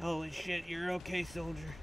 Holy shit, you're okay, soldier.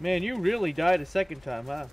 Man, you really died a second time, huh?